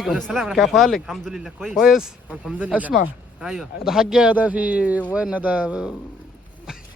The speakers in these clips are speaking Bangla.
كيف حالك؟ الحمد لله كويس كويس الحمد لله اسمع أيوه هذا حقي هذا في وين هذا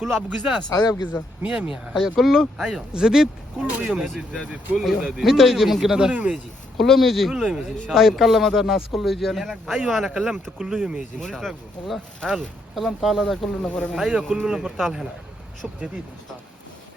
كله ابو قزاز هذا بقزة 100 100 هيا كله أيوه جديد كله يوم يجي أيوة. متى يجي ممكن كل هذا يوم يجي كلهم يجي يجي ان شاء طيب الله كلم هذا الناس كله يجي أنا أيوه أنا كلمت كل يوم يجي ان شاء الله والله حلو كلم تعال هذا كله نفر. أيوه كلنا برطال هنا شوف جديد ان شاء الله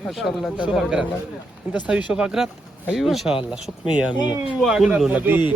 ما شاء الله شوف تبارك الله انت تسوي شوف اقرا ايوه ان شاء الله شوف 100 100 كله نظيف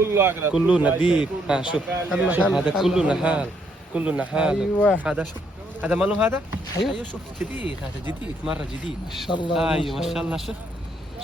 كله نظيف ها شوف هلا شوف هلا هذا هلا كله هلا. نحال كله نحال أيوة. هذا شوف هذا ماله هذا أيوة. ايوه شوف جديد هذا جديد مره جديد ما شاء الله ايوه ما شاء الله شوف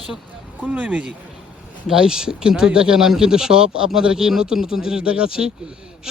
شوف كله يوم يجي গাইস কিন্তু দেখেন আমি কিন্তু সব আপনাদেরকে নতুন নতুন জিনিস দেখাচ্ছি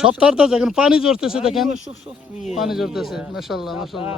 সব তার তার দেখেন পানি ঝরতেছে দেখেন ايوه شوف شوف 100 পানি ঝরতেছে মাশাআল্লাহ মাশাআল্lah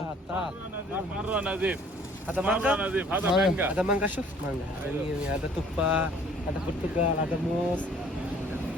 Ada mangga? Ada mangga. Ada mangga shoot Mangga. Ini ada tupa, ada portugal, ada mus.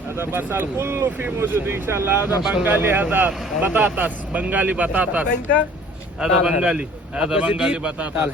Ada basal kullu fi mujud insyaallah ada bangali ada batatas, bangali batatas. Ada bangali, ada bangali batatas.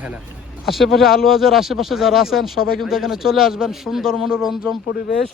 আশেপাশে আলু আজের আশেপাশে যারা আছেন সবাই কিন্তু এখানে চলে আসবেন সুন্দর মনোরঞ্জন পরিবেশ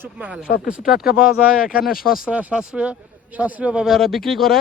সবকিছু টাটকা পাওয়া যায় এখানে সস্তা সাশ্রয় সাশ্রয়ভাবে এরা বিক্রি করে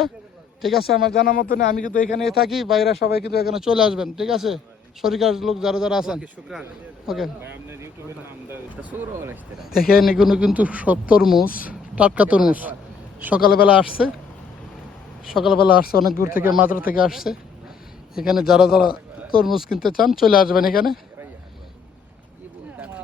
ঠিক আছে আমার জানা মতনে আমি কিন্তু এখানেই থাকি বাইরে সবাই কিন্তু এখানে চলে আসবেন ঠিক আছে শরীরকার লোক যারা যারা আছেন। ওকে দেখেন এগুলো কিন্তু সব তরমুজ টাটকা তরমুজ সকালবেলা আসছে। সকালবেলা আসছে অনেক দূর থেকে মাদ্রা থেকে আসছে। এখানে যারা যারা তরমুজ কিনতে চান চলে আসবেন এখানে।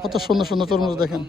কত সুন্দর সুন্দর তরমুজ দেখেন।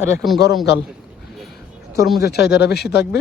আর এখন গরমকাল তরমুজের চাহিদাটা বেশি থাকবে।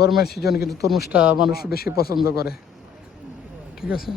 গরমের সিজনে কিন্তু তরমুজটা মানুষ বেশি পছন্দ করে। ঠিক আছে?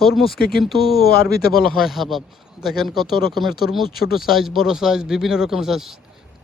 তরমুজকে কিন্তু আরবিতে বলা হয় হাবাব। দেখেন কত রকমের তরমুজ, ছোট সাইজ বড় সাইজ বিভিন্ন রকমের সাইজ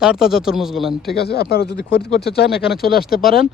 তার তাজা তরমুজ গুলান ঠিক আছে? আপনারা যদি খরিদ করতে চান, এখানে চলে আসতে পারেন।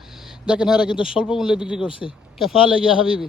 দেখেন এরা কিন্তু স্বল্প মূল্যে বিক্রি করছে। কেফা লেগে হাবিবি।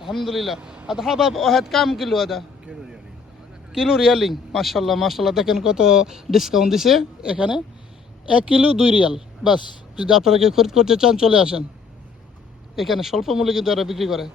আলহামদুলিল্লাহ। আদা হাবাব ওহেদ কাম কিলো আদা? কিলো রিয়ালিং। মার্শাল্লাহ মার্শাল্লাহ দেখেন কত ডিসকাউন্ট দিছে এখানে। এক কিলো, দুই রিয়াল। বাস, যদি আপনারা কেউ খরিদ করতে চান, চলে আসেন। এখানে স্বল্প মূল্যে কিন্তু এরা বিক্রি করে।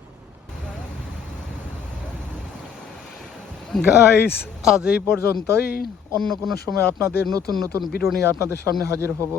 গাইস আজ এই পর্যন্তই। অন্য কোনো সময় আপনাদের নতুন নতুন ভিডিও নিয়ে আপনাদের সামনে হাজির হব।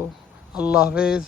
আল্লাহ হাফেজ।